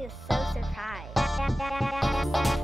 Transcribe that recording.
She was so surprised.